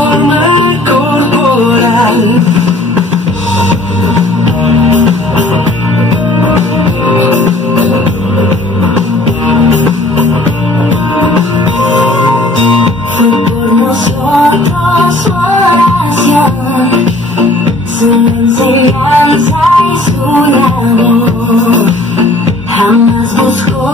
forma corporal.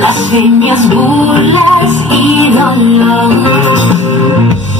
las señas, burlas y dolor.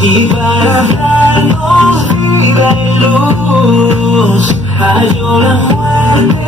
Y para darnos vida y luz, halló la muerte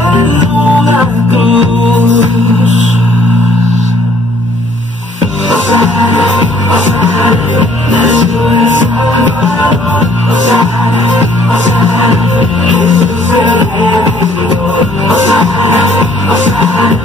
Masada,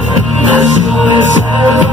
Masada,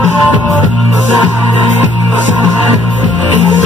Masada, Masada,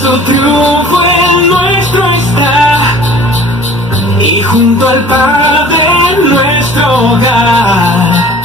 Su triunfo en nuestro está y junto al Padre en nuestro hogar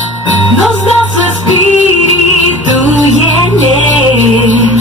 nos da su espíritu y en él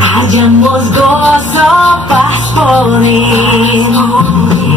hallamos gozo, paz, poder.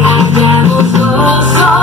Hallamos gozo.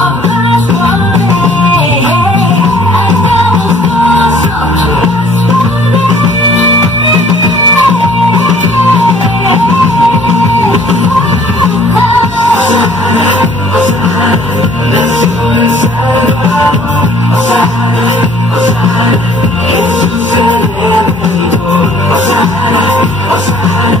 outside,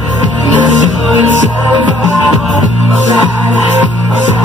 outside, outside, outside, outside.